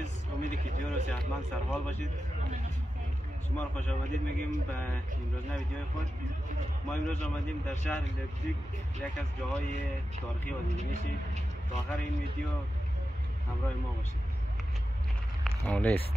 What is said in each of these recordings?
عزیز امید که و صحتمند سرحال باشید. شما رو خوش آمدید میگیم به امروز ویدیو خود. ما امروز آمدیم در شهر لپزیگ یک از جاهای تاریخی و دیدنیشی تا آخر این ویدیو همراه ما باشید. آلیست.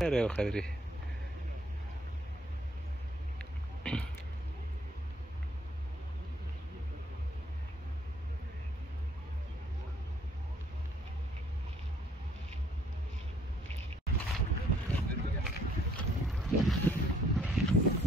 خیره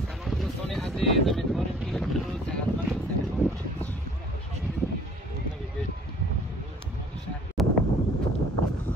سلام دوستان عزیز امیدوارم که امروز صحتمند و سرحال باشید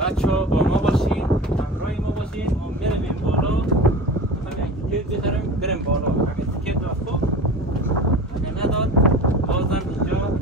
بچه ها با ما باشین همراه ما باشین. ما میرم بالا. همین یک تیکت بخرم بریم بالا. اگه تیکت داد خب. اگه نداد بازم اینجا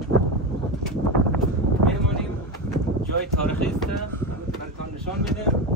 میمونیم. جای تاریخی است. براتون نشان میدم.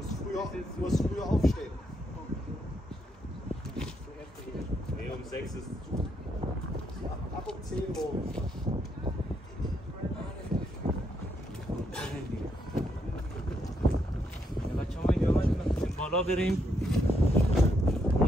Ist zu. Muss früher, muss früher aufstehen. Nee, um 6 ist zu. Ab, ab um 10 Uhr. بچه ما اینجا آمدیم این بالا بریم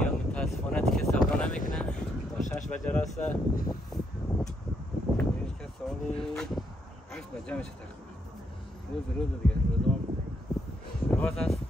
یا متاسفانه که صبر نمی‌کنه تا شش بجه رسه این که سالی هشت بجه میشه تقریبا روز روز دیگه. خیلی هم در جاهای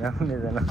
然后没人了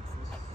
Texas.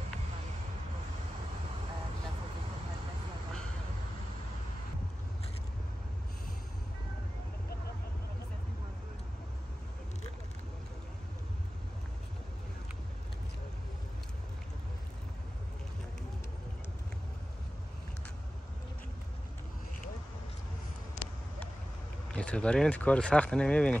یوتیوبری نیست کار سخت نمی‌بینی.